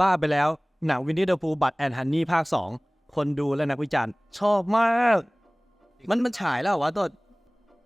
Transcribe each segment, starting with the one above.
บ้าไปแล้ว หนังวินนี่เดอะพูบัตแอนฮันนี่ภาค 2 คนดูและนักวิจารณ์ ชอบมาก มันมันฉายแล้วเหรอวะตัว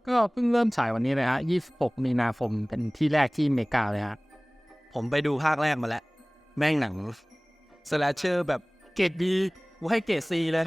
ก็เพิ่งเริ่มฉายวันนี้เลยฮะ 26 มีนาคมเป็นที่แรกที่อเมริกาเลยฮะ ผมไปดูภาคแรกมาแล้ว แม่งหนังสแลชเชอร์แบบเกรดบีกูให้เกรดซีเลย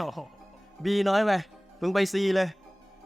บีน้อยไปมึงไปซีเลย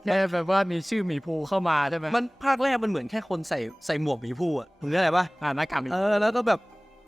แค่แบบว่ามีชื่อหมีภูเข้ามาใช่ไหมมันภาคแรกมันเหมือนแค่คนใส่ใส่หมวกหมีผู้อะมึงเข้าใจปะอ่าหน้ากากหมีเออแล้วก็แบบ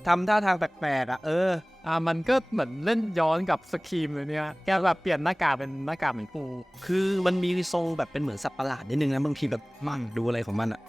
ทำท่าทางแปลกๆอะเอออ่ามันก็เหมือนเล่นย้อนกับสครีมเลยเนี่ยแค่แบบเปลี่ยนหน้ากากเป็นหน้ากากหมีภูคือมันมีทรงแบบเป็นเหมือนสัตว์ประหลาดนิดนึงนะบางทีแบบมันดูอะไรของมันอะ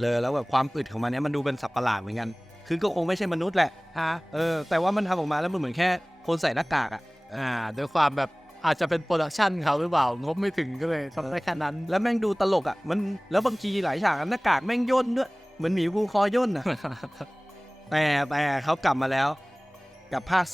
เลยแล้วแบบความอึดของมันเนี้ยมันดูเป็นสัตว์ประหลาดเหมือนกัน คือก็คงไม่ใช่มนุษย์แหละฮะเออแต่ว่ามันทำออกมาแล้วมันเหมือนแค่คนใส่หน้ากากอะอ่าด้วยความแบบอาจจะเป็นโปรดักชันเขาหรือเปล่างบไม่ถึงก็เลยทำได้แค่นั้น แล้วแม่งดูตลกอะมันแล้วบางทีหลายฉากอะหน้ากากแม่งย่นด้วยเหมือนหมีภูคอย่นอะ แต่แต่เขากลับมาแล้ว กับภาค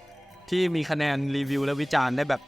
2ที่มีคะแนนรีวิวและวิจารณ์ได้แบบ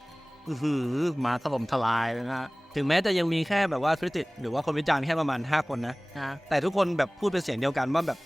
อื้อหือมาถล่มทลายเลยนะฮะถึงแม้จะยังมีแค่แบบว่าคริติหรือว่าคนวิจารณ์แค่ประมาณ 5 คนนะฮะแต่ทุกคนแบบพูดเป็นเสียงเดียวกันว่าแบบ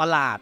ประหลาด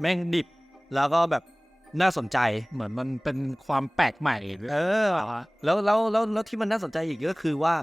แม่งดิบ แล้วก็แบบน่าสนใจเหมือนมันเป็นความแปลกใหม่หรือเออเปล่าฮะแล้วแล้วแล้วแล้วที่มันน่าสนใจอีกก็คือว่า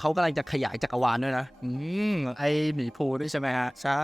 เขากำลังจะขยายจักรวาลด้วยนะ อืมไอหมีภูนี่ใช่ไหมฮะ ใช่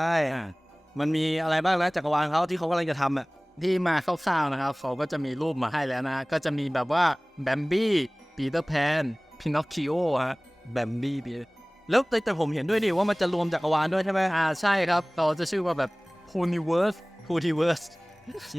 มันมีอะไรบ้างนะจักรวาลเขาที่เขากำลังจะทำอะที่มาคร่าวๆนะครับ เขาก็จะมีรูปมาให้แล้วนะฮะก็จะมีแบบว่าแบมบี้ปีเตอร์แพนพินอคคิโอฮะแบมบี้บีแล้วแต่แต่ผมเห็นด้วยดิว่ามันจะรวมจักรวาลด้วยใช่ไหมอ่าใช่ครับเราจะชื่อว่าแบบ Universe พูทีเวิร์ส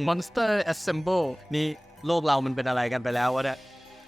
Monster Assemble นี่โลกเรามันเป็นอะไรกันไปแล้ววะเนี่ย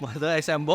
มอนสเตอร์ไอแซมโบ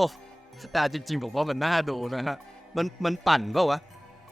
แต่จริงๆผมว่ามันน่าดูนะฮะมันมันปั่นเปล่าวะ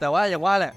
แต่ว่าอย่างว่าแหละ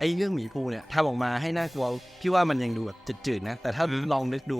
ไอ้เรื่องหมีภูเนี่ยทำออกมาให้น่ากลัวพี่ว่ามันยังดูแบบจืดๆนะ แต่ถ้าลองนึกดู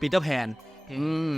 ปีเตอร์แพนอืม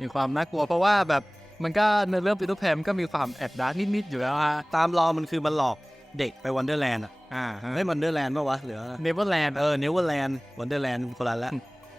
มีความน่ากลัวเพราะว่าแบบมันก็ในเรื่องปีเตอร์แพนก็มีความแอบดาร์กนิดๆอยู่แล้วฮะตามรอมันคือมันหลอกเด็กไปวันเดอร์แลนด์อะอ่าเฮ้ยวันเดอร์แลนด์ป่าวะเหลือเนเวอร์แลนด์เออเนเวอร์แลนด์วันเดอร์แลนด์คนละละ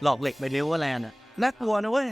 หลอกเหล็กไปเนเวอร์แลนด์อะน่ากลัวนะเว้ย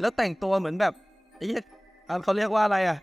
แล้วแต่งตัวเหมือนแบบไอ้เหี้ยอะเขาเรียกว่าอะไรอะ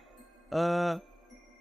เออ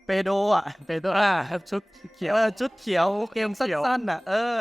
เปโดอะเปโตราชุดเขียวเออชุดเขียวเกมเขียวสั้นๆอะ เออ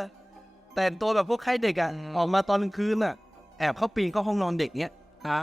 แต่งตัวแบบพวกไข้เด็กอะอืมออกมาตอนกลางคืนอะ แอบเข้าปีนเข้าห้องนอนเด็กเนี้ยฮะ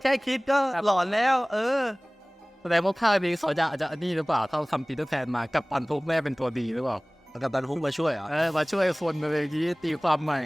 แค่คิดก็ครับหลอนแล้ว เออแสดงว่าภาคนี้เขาจะอาจจะอันนี้หรือเปล่าเขาทำปีเตอร์แพนมากับปันทุกแม่เป็นตัวดีหรือเปล่าแล้วกับตันฮุกมาช่วยเหรอเออมาช่วยคนอะไรอย่างนี้ตีความใหม่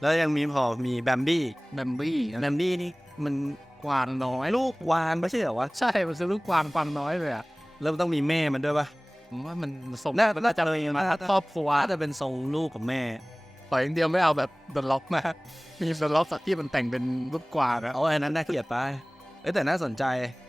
แล้วยังมีพอมีแบมบี้แบมบี้แบมบี้นี่มัน กวางน้อย ลูกวานไม่ใช่เหรอวะ ใช่มันคือลูกกวางกวางน้อยเลยอะแล้วต้องมีแม่มันด้วยปะผมว่ามันสมน่ามันน่าจะน่าจะมาน่าจะครอบครัวน่าจะเป็นทรงลูกของแม่ปล่อยอย่างเดียวไม่เอาแบบเดอะล็อกนะมีเดอะล็อกที่มันแต่งเป็นลูกกวางอะเอาอันนั้นน่าเกลียดไปเอ้ยแต่น่าสนใจ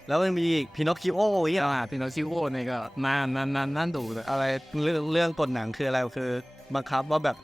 แล้วมันมีอีกพินอคคิโออีกอ่าอะพินอชิโอเนี่ยก็นานนานนานนานดูเลยอะไรเรื่องเรื่องกฎหนังคืออะไรคือบังคับว่าแบบ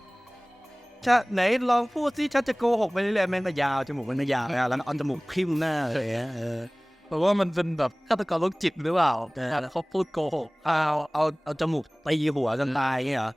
ชะไหนลองพูดสิฉันจะโกหกไปเรื่อยๆแม่งก็ยาวจมูกมันก็ยาวแล้วแล้วเอาจมูกทิ่มหน้าเลยอะเออเพราะว่ามันเป็นแบบฆาตกรโรคจิตหรือเปล่าเออเขาพูดโกหกเอาเอาเอาจมูกตีหัวจนตายอย่างเงี้ยเหรอ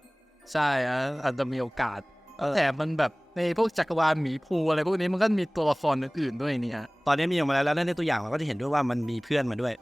ใช่อะอาจจะมีโอกาสเออแถมมันแบบในพวกจักรวาลหมีภูอะไรพวกนี้มันก็มีตัวละครอื่นๆด้วยเนี่ยตอนนี้มีออกมาแล้วแล้วในตัวอย่างเราก็จะเห็นด้วยว่ามันมีเพื่อนมาด้วย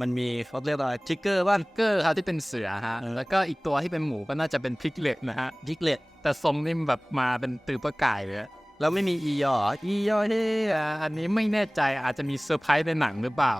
มันมีเขาเรียกว่าทิกเกอร์บ้านเกอร์ครับที่เป็นเสือฮะเออแล้วก็อีกตัวที่เป็นหมูก็น่าจะเป็นพิกเลตนะฮะทิกเลตแต่ทรงนี่มันแบบมาเป็นตือปะก่ายเลยอะแล้วไม่มีอียออียอเฮ้อ่าอันนี้ไม่แน่ใจอาจจะมีเซอร์ไพรส์ในหนังหรือเปล่า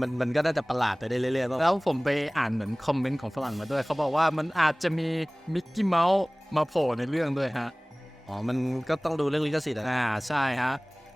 มันมันก็น่าจะประหลาดไปได้เรื่อยๆป่ะแล้วผมไปอ่านเหมือนคอมเมนต์ของฝรั่งมาด้วย เขาบอกว่ามันอาจจะมีมิกกี้เมาส์มาโผล่ในเรื่องด้วยฮะ อ๋อ มันก็ต้องดูเรื่องลิขสิทธิ์อะอ่า ใช่ฮะ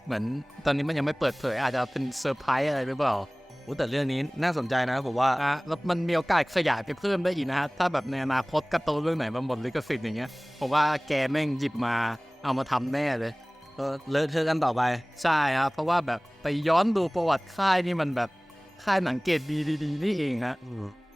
เหมือนตอนนี้มันยังไม่เปิดเผยอาจจะเป็นเซอร์ไพรส์อะไรหรือเปล่าโอ้แต่เรื่องนี้น่าสนใจนะผมว่าอะแล้วมันมีโอกาสขยายไปเพิ่มได้อีกนะฮะถ้าแบบในอนาคตการ์ตูนเรื่องไหนมาหมดลิขสิทธิ์อย่างเงี้ยผมว่าแกแม่งหยิบมาเอามาทำแน่เลยก็เลอะเทอะกันต่อไป ใช่ครับเพราะว่าแบบไปย้อนดูประวัติค่ายนี่มันแบบค่ายหนังเกรดดีดีๆนี่เองฮะ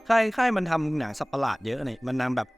ค่ายค่ายมันทำหนังสัตว์ประหลาดเยอะนี่มันนำแบบ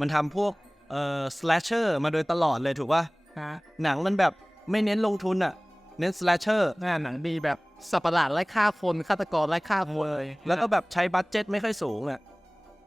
มันทำพวกเอ่อ slasher มาโดยตลอดเลยถูกป่ะฮะหนังมันแบบไม่เน้นลงทุนอะเน้น slasher น่าหนังดีแบบ สัตว์ประหลาดไล่ฆ่าคนฆาตกรไล่ฆ่าคนเลยแล้วก็แบบใช้บัตเจ็ตไม่ค่อยสูงอะ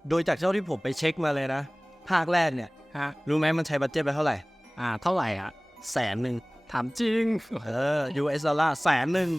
โดยจากเท่าที่ผมไปเช็คมาเลยนะ ภาคแรกเนี่ยฮะรู้ไหมมันใช้บัตเจ็ตไปเท่าไหร่ อ่า เท่าไหร่ฮะแสนหนึ่งถามจริง เออ US ดอลลาร์แสนหนึ่ง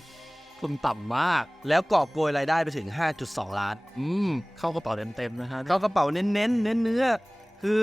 ทุนต่ำมาก แล้วกอบโกยรายได้ไปถึง 5.2 ล้าน อืม เข้ากระเป๋าเต็มๆนะฮะเข้ากระเป๋าเน้นๆ เน้นเนื้อๆคือ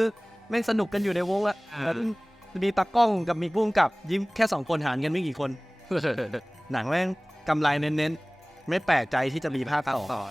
แม่งสนุกกันอยู่ในวงละอ่าแล้วมีตากล้องกับมีผู้กำกับยิ้มแค่สองคนหารกันไม่กี่คน หนังแม่ง กำไรเน้นๆ ไม่แปลกใจที่จะมีภาคต่อต่อ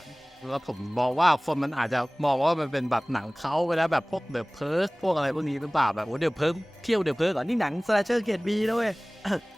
แล้วผมมองว่าคนมันอาจจะมองว่ามันเป็นแบบหนังเขาไปแล้วแบบพวกเดอะเพิร์พวกอะไรพวกนี้หรือเปล่าแบบโอ้เดี๋ยวเพิ่มเที่ยวเดี๋ยวเพิ่มก่อนนี่หนังสแลชเชอร์เกตบีด้วย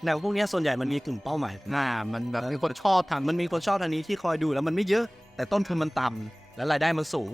หนังพวกเนี้ยส่วนใหญ่มันมีกลุ่มเป้าหมายหน้ามันแบบมีคนชอบทำมันมีคนชอบทางนี้ที่คอยดูแล้วมันไม่เยอะ แต่ต้นทุนมันต่ำแล้วรายได้มันสูง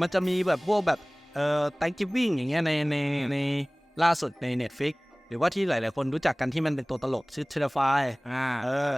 มันจะมีแบบพวกแบบเอ่อ Thanksgiving อย่างเงี้ยในในในล่าสุดใน Netflix หรือว่าที่หลาย ๆ คนรู้จักกันที่มันเป็นตัวตลกชื่อ Terrify อ่าเออ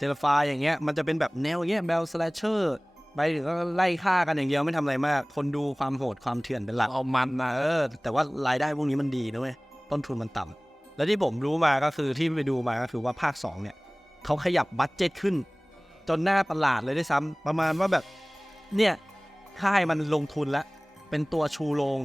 Terrify อย่างเงี้ยมันจะเป็นแบบแนวอย่างเงี้ยแบลสแลชเชอร์ไปถึงก็ไล่ฆ่ากันอย่างเดียวไม่ทำอะไรมาก คนดูความโหดความเถื่อนเป็นหลักเอามันนะเออแต่ว่ารายได้พวกนี้มันดีนะเว้ยต้นทุนมันต่ำแล้วที่ผมรู้มาก็คือที่ไปดูมาก็คือว่าภาค 2 เนี่ยเขาขยับบัตเจ็ตขึ้น จนหน้าประหลาดเลยด้วยซ้ำประมาณว่าแบบเนี่ยค่ายมันลงทุนแล้วเป็นตัวชูโรง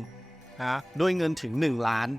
ฮะด้วยเงินถึง 1 ล้าน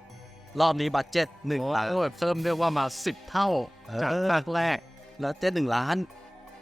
รอบนี้บัตเจ็ตหนึ่งโอ้ล้านโหแบบเพิ่มเรียกว่ามาสิบเท่าเออจากภาคแรก แล้วเจ็ตหนึ่งล้าน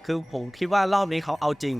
คือผมคิดว่ารอบนี้เขาเอาจริง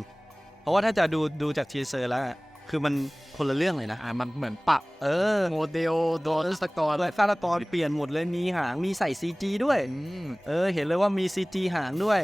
เพราะว่าถ้าจะดูดูจากทีเซอร์แล้วอะคือมันคนละเรื่องเลยนะ อ่ามันเหมือนปรับเออโมเดลโดนสกอร์ด้วยฆาตกรเปลี่ยนหมดเลยมีหางมีใส่ CG ด้วย อืมเออ เห็นเลยว่ามี CG หางด้วย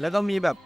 แล้วก็มีแบบ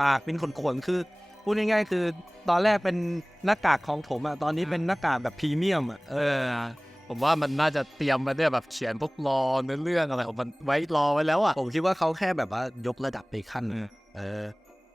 ปากเป็นขนๆ คือพูดง่ายๆ คือตอนแรกเป็นหน้ากากของผมอะตอนนี้เป็นหน้ากากแบบพรีเมียมอะเอเอออ ผมว่ามันน่าจะเตรียมมาเนี่ยแบบเขียนพวกรอเนื้อเรื่องอะไรของมันไว้รอไว้แล้วอะ ผมคิดว่าเขาแค่แบบว่ายกระดับไปขั้น เออเออ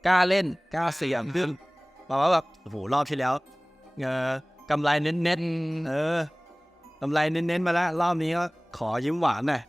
กล้าเล่นกล้าเสี่ยงเรื่องบอกว่าแบบโอ้โหรอบที่แล้ว เออกำไรเน้นๆเออกำไรเน้นๆมาแล้ว รอบนี้ก็ขอยิ้มหวานหน่อย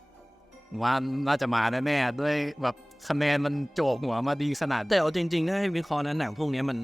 ว่าน่าจะมาแน่ๆด้วยแบบคะแนนมันโจกหัวมาดีขนาดแต่เอาจริงๆถ้าให้วิเคราะห์นะหนังพวกเนี้ยมัน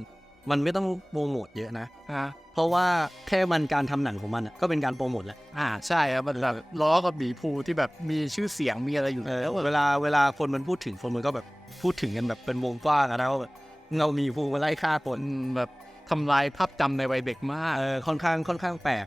มันไม่ต้องโปรโมทเยอะนะ อะเพราะว่าแค่มันการทำหนังของมันอะก็เป็นการโปรโมทแล้วอ่าใช่ครับมันแบบล้อกับหมีภูที่แบบมีชื่อเสียงมีอะไรอยู่เออแล้วอะเวลาเวลาคนมันพูดถึงคนมันก็แบบพูดถึงกันแบบเป็นวงกว้างอะนะว่าแบบเงามีภูมาไล่ฆ่าคนอืมแบบทำลายภาพจำในวัยเด็กมาก เออค่อนข้างค่อนข้างแปลก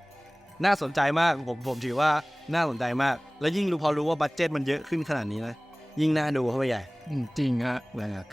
น่าสนใจมากผมผมถือว่าน่าสนใจมาก แล้วยิ่งรู้พอรู้ว่าบัตเจ็ตมันเยอะขึ้นขนาดนี้นะยิ่งน่าดูเข้าไปใหญ่ อืมจริงฮะ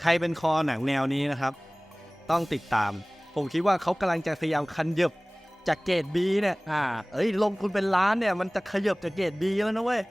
ใครเป็นคอหนังแนวนี้นะครับ ต้องติดตาม ผมคิดว่าเขากำลังจะพยายามคันยบจากเกรดบีเนี่ย อ่า เอ้ย ลงทุนเป็นล้านเนี่ย มันจะขยับจากเกรดบีแล้วนะเว้ย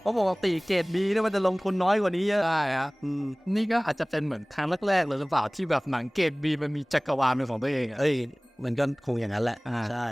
เพราะปกติเกรดบีเนี่ยมันจะลงทุนน้อยกว่านี้เยอะได้ฮะอืม นี่ก็อาจจะเป็นเหมือนครั้งแรกๆเลยหรือเปล่าที่แบบหนังเกรดบีมันมีจักรวาลเป็นของตัวเองอะ เอ้ย มันก็คงอย่างนั้นแหละ อ่า ใช่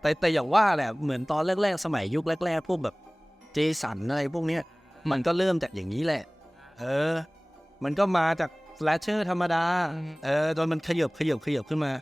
แต่แต่อย่างว่าแหละ เหมือนตอนแรกๆ สมัยยุคแรกๆ พวกแบบเจสันอะไรพวกเนี้ย มันก็เริ่มจากอย่างนี้แหละ เออ มันก็มาจาก สแลชเชอร์ธรรมดา เออจนมันขยับขยับขยับขึ้นมา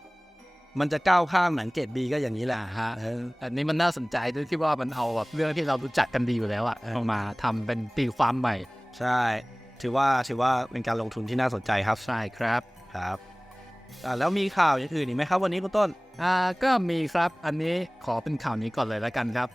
มันจะก้าวข้ามหนังเกรดบีก็อย่างนี้แหละฮะเอออันนี้มันน่าสนใจด้วยที่ว่ามันเอาแบบเรื่องที่เรารู้จักกันดีอยู่แล้วอะเออเอามาทำเป็นตีความใหม่ ใช่ ถือว่าถือว่าเป็นการลงทุนที่น่าสนใจครับ ใช่ครับครับอ่าแล้วมีข่าวอย่างอื่นอีกไหมครับ วันนี้คุณต้น อ่าก็มีครับอันนี้ขอเป็นข่าวนี้ก่อนเลยแล้วกันครับ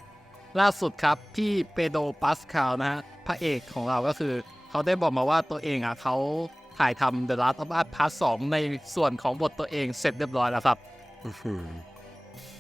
ล่าสุดครับที่เปโดรปัสคาลนะฮะพระเอกของเราก็คือ เขาได้บอกมาว่าตัวเองอะเขา ถ่ายทำ The Last of Us Part 2 ในส่วนของบทตัวเองเสร็จเรียบร้อยแล้วครับ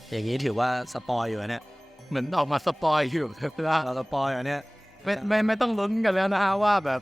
อย่างนี้ถือว่าสปอยอยู่นะเนี่ย เหมือนออกมาสปอยอยู่นะเราสปอยอยู่เนี่ยไม่ไม่ไม่ต้องลุ้นกันแล้วนะฮะว่าแบบ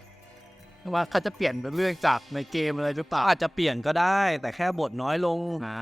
ว่าเขาจะเปลี่ยนเป็นเรื่องจากในเกมอะไรหรือเปล่า อาจจะเปลี่ยนก็ได้ แต่แค่บทน้อยลงอ่า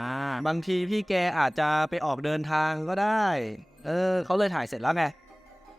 บางทีพี่แกอาจจะไปออกเดินทางก็ได้ เออเขาเลยถ่ายเสร็จแล้วไง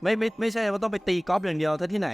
ไม่ไม่ไม่ใช่ว่าต้องไปตีกอล์ฟอย่างเดียวถ้าที่ไหน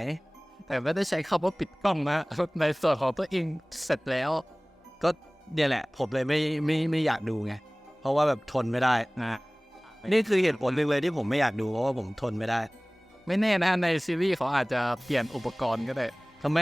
แต่ไม่ได้ใช้คำว่าปิดกล้องนะในส่วนของตัวเองเสร็จแล้ว ก็เนี่ยแหละ ผมเลยไม่ไม่ไม่อยากดูไง เพราะว่าแบบทนไม่ได้นะนี่คือเหตุผลหนึ่งเลยที่ผมไม่อยากดูเพราะว่าผมทนไม่ได้ ไม่แน่นะในซีรีส์เขาอาจจะเปลี่ยนอุปกรณ์ก็ได้ทำไม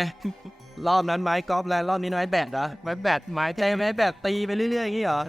รอบนั้นไม้กอล์ฟแล้วรอบนี้ไม้แบดเหรอไม้แบตไม้ใจไม้แบดตีไปเรื่อยๆอย่างนี้เหรอ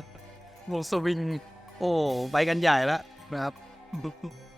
วงสวิงโอ้ไปกันใหญ่แล้วนะครับ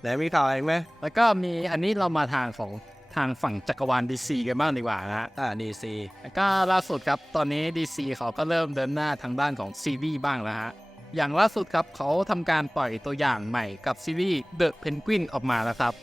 ไหนมีข่าวอะไรอีกไหมแล้วก็มีอันนี้เรามาทางของ ทางฝั่งจักรวาล DC กันบ้างดีกว่านะฮะอ่าดีซีแล้วก็ล่าสุดครับตอนนี้ DC เขาก็เริ่มเดินหน้าทางด้านของซีรีส์บ้างแล้วฮะอย่างล่าสุดครับเขาทำการปล่อยตัวอย่างใหม่กับซีรีส์ The Penguin ออกมาแล้วครับ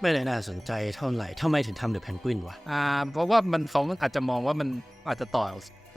ไม่ได้น่าสนใจเท่าไหร่ทำไมถึงทำเดอะแพนกวินวะ อ่าเพราะว่ามันเขาอาจจะมองว่ามันอาจจะต่อ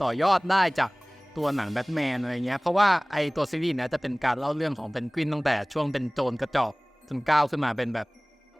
ต่อยอดได้จากตัวหนังแบทแมนอะไรเงี้ยเพราะว่าไอตัวซีรีส์เนี้ยจะเป็นการเล่าเรื่องของเพนกวินตั้งแต่ช่วงเป็นโจรกระจอกจนก้าวขึ้นมาเป็นแบบ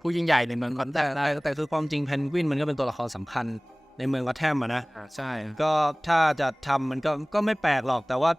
ผู้ยิ่งใหญ่ในเมืองคอนแทแต่คแต่แต่คือความจริงแพนกวินมันก็เป็นตัวละครสำคัญในเมืองวัตแทมอะนะอ่าใช่ก็ถ้าจะทำมันก็ก็ไม่แปลกหรอกแต่ว่า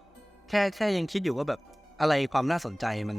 แค่แค่ยังคิดอยู่ว่าแบบอะไรความน่าสนใจมัน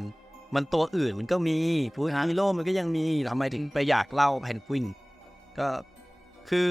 มันตัวอื่นมันก็มีพูดฮีโร่มันก็ยังมีทำไมถึงไปอยากเล่าแพนกวินก็คือ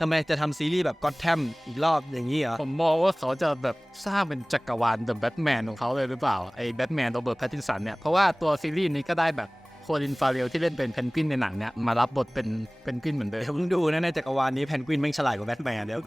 ทำไมจะทำซีรีส์แบบก็ t แทมอีกรอบอย่างนี้เหรอ ผมมองว่าเขาจะแบบสร้างเป็นจักรวาลเดอะแบทแมนของเขาเลยหรือเปล่า ไอ้แบทแมนโรเบิร์ตแพตตินสันเนี่ย เพราะว่าตัวซีรีส์นี้ก็ได้แบบ โคลินฟาเรลที่เล่นเป็นเพนกวินในหนังเนี่ยมารับบทเป็นเพนกวินเหมือนเดิมเดี๋ยวมึงดูนะในจักรวาลนี้แพนกวินแม่งฉลาดกว่าแบทแมนเดี๋ยว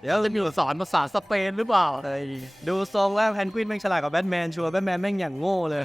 เดี๋ยวจะมีสอนภาษาสเปนหรือเปล่าเอ้ยดูทรงแล้วแพนกวินแม่งฉลาดกว่าแบทแมนชัวร์แบทแมนแม่งอย่างโง่เลย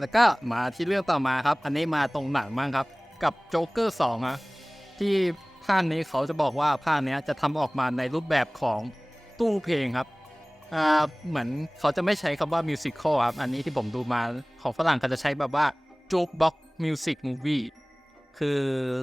แล้วก็มาที่เรื่องต่อมาครับ อันนี้มาตรงหนังบ้างครับ กับโจ๊กเกอร์สองอะที่ภาคนี้เขาจะบอกว่าภาคเนี้ยจะทำออกมาในรูปแบบของตู้เพลงครับอ่าเหมือนเขาจะไม่ใช้คำว่ามิวสิควลครับ อันนี้ที่ผมดูมาของฝรั่งเขาจะใช้แบบว่าโจ๊กบ็อกมิวสิกมูวี่คือ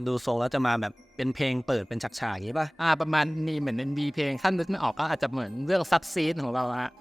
ดูทรงแล้วจะมาแบบเป็นเพลงเปิดเป็นฉากๆอย่างนี้ป่ะ อ่า ประมาณนี้เหมือน NB เพลงท่านนึกไม่ออกก็อาจจะเหมือนเรื่องซับซีดของเราฮะ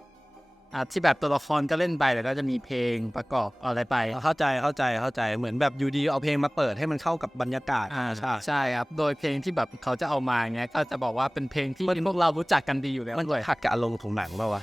อ่าที่แบบตัวละครก็เล่นไปแล้วก็จะมีเพลงประกอบอะไรไป เข้าใจเข้าใจเข้าใจเหมือนแบบอยู่ดีเอาเพลงมาเปิดให้มันเข้ากับบรรยากาศอ่าใช่ใช่ครับ โดยเพลงที่แบบเขาจะเอามาเงี้ยก็จะบอกว่าเป็นเพลงที่พวกเรารู้จักกันดีอยู่แล้วมันด้วยขัดกับอารมณ์ของหนังเปล่าวะ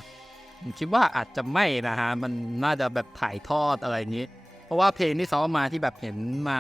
ผมคิดว่าอาจจะไม่นะฮะมันน่าจะแบบถ่ายทอดอะไรอย่างนี้เพ ราะว่าเพลงที่เขาเอามาที่แบบเห็นมา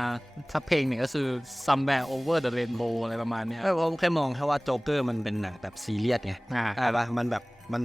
ถ้าเพลงหนึ่งก็คือ somewhere over the rainbow อะไรประมาณเนี้ยไม่ผมแค่มองแค่ว่าโจ๊กเกอร์มันเป็นหนังแบบซีเรียสไงอ่าใช่ปะมันแบบมัน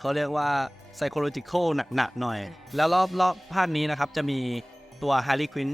เขาเรียกว่า psychological หนักๆหน่อย แล้วรอบรอบภาคนี้นะครับจะมีตัว Harley Quinn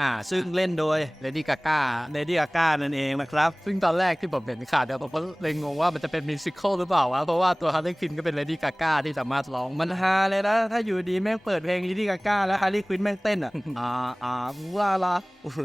อ่าซึ่งเล่นโดยเลดี้กาก้า Lady Gaga นั่นเองนะครับ ซึ่งตอนแรกที่ผมเห็นข่าวเดียวผมก็เลยงงว่ามันจะเป็นมิวสิควลหรือเปล่าวะเพราะว่าตัวฮาร์ e ย์ควินก็เป็นเลดี้กาก้าที่สามารถร้องมันฮาเลยนะถ้าอยู่ดีแม่งเปิดเพลง Lady Gaga แล้ว Harley Quinn แม่งเต้นอะอ่าอ่าลาลา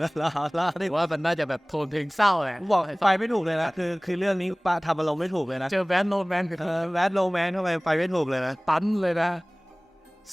ลาลาลาหรือว่ามันน่าจะแบบโทนเพลงเศร้าแหละบอกไปไม่ถูกเลยนะคือคือเรื่องนี้ปะทำอารมณ์ไม่ถูกเลยนะเจอแบนโนแมนคือเออแวดโรแมนเข้าไปไปไม่ถูกเลยนะตันเลยนะ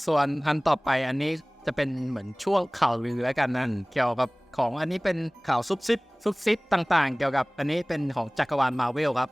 ส่วนอันต่อไปอันนี้ จะเป็นเหมือนช่วงข่าวลือแล้วกันนะเกี่ยวกับของอันนี้เป็นข่าวซุบซิบซุบซิบต่างๆ เกี่ยวกับอันนี้เป็นของจักรวาลมาเวลครับ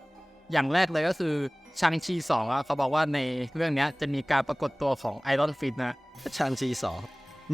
อย่างแรกเลยก็คือชังชีสองอะเขาบอกว่าในเรื่องเนี้ยจะมีการปรากฏตัวของไอรอนฟิตนะชานซีสอง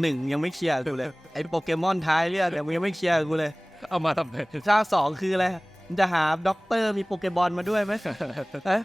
หนึ่งยังไม่เคลียร์กูเลย ไอ้โปเกมอนท้ายเรื่องเนี่ยมึงยังไม่เคลียร์กูเลย เอามาทำไมฉากสองคืออะไรมันจะหาด็อกเตอร์มีโปเกมอนมาด้วยไหมเอ๊ะ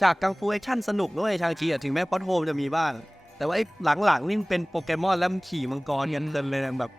ฉากกังฟูแอคชั่นสนุกด้วยชางชีอะถึงแม้พอดโฮมจะมีบ้าง แต่ว่าไอ้หลังๆนี่มันเป็นโปเกมอนแล้วมันขี่มังกรกันเกินเลยนะแบบ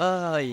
เอ้ย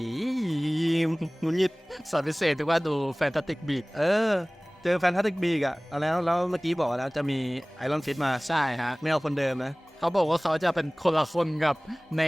หงุดหงิดสอนพิเศษถือว่าดูแฟนตาติกบีดเออ เจอแฟนตาติกบีกอะเอาแล้วแล้วเมื่อกี้บอกแล้วจะมีไอรอนฟิตมาใช่ฮะไม่เอาคนเดิมนะเขาบอกว่าเขาจะเป็นคนละคนกับใน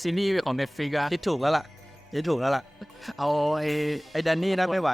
ซีรีส์ของ Netflix อะคิดถูกแล้วล่ะคิดถูกแล้วล่ะ เอาไอ้ไอ้แดนนี่นะไม่ไหว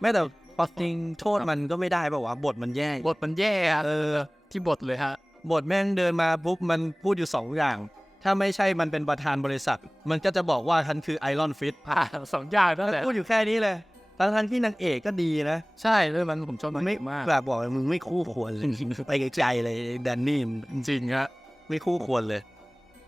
แม้แต่ปักจริงโทษมันก็ไม่ได้ป่าวะบทมันแย่บทมันแย่อะเออที่บทเลยฮะ บทแม่งเดินมาปุ๊บมันพูดอยู่สองอย่าง ถ้าไม่ใช่มันเป็นประธานบริษัท มันก็จะบอกว่าฉันคือไอรอนฟิตอ่าสองอย่างนั่นแหละพูดอยู่แค่นี้เลยทั้งทันที่นางเอกก็ดีนะ ใช่เรื่องมันผมชอบมัมันนไม่มากแบบบอกเลยมึงไม่คู่ควรเลยไปไกลๆเลยแดนนี่มันจริงฮะไม่คู่ควรเลย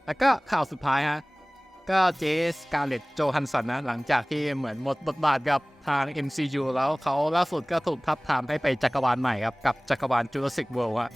แล้วก็ข่าวสุดท้ายฮะก็เจสกาเลตโจฮันสันนะ หลังจากที่เหมือนหมดบทบาทกับทาง MCU แล้วเขาล่าสุดก็ถูกทับทามให้ไปจักรวาลใหม่ครับ กับจักรวาล Jurassic World อะ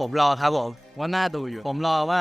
ผมรอครับผม ว่าน่าดูอยู่ผมรอว่า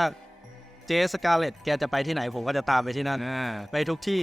เจสกาเลตแกจะไปที่ไหนผมก็จะตามไปที่นั่น อ่าไปทุกที่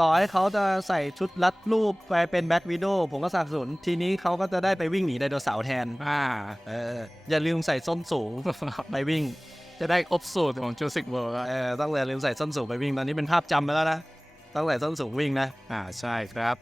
ต่อให้เขาจะใส่ชุดรัดรูปไปเป็นแบ็ k วิด o w ผมก็สนับสนุนทีนี้เขาก็จะได้ไปวิ่งหนีไดโนเสาร์แทน อ่า เออ อย่าลืมใส่ส้นสูง ไปวิ่ง จะได้ครบสูตรของ Jurassic World แล้วเออต้องอย่าลืมใส่ส้นสูงไปวิ่งตอนนี้เป็นภาพจำไปแล้วนะต้องใส่ส้นสูงวิ่งนะ อ่าใช่ครับ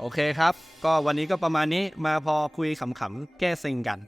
โอเคครับ ก็วันนี้ก็ประมาณนี้มาพอคุยขำๆแก้ซิงกัน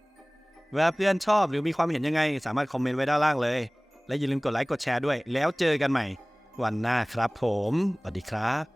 เวลาเพื่อนชอบหรือมีความเห็นยังไง สามารถคอมเมนต์ไว้ด้านล่างเลย และอย่าลืมกดไลค์กดแชร์ด้วย แล้วเจอกันใหม่ วันหน้าครับผมสวัสดีครับ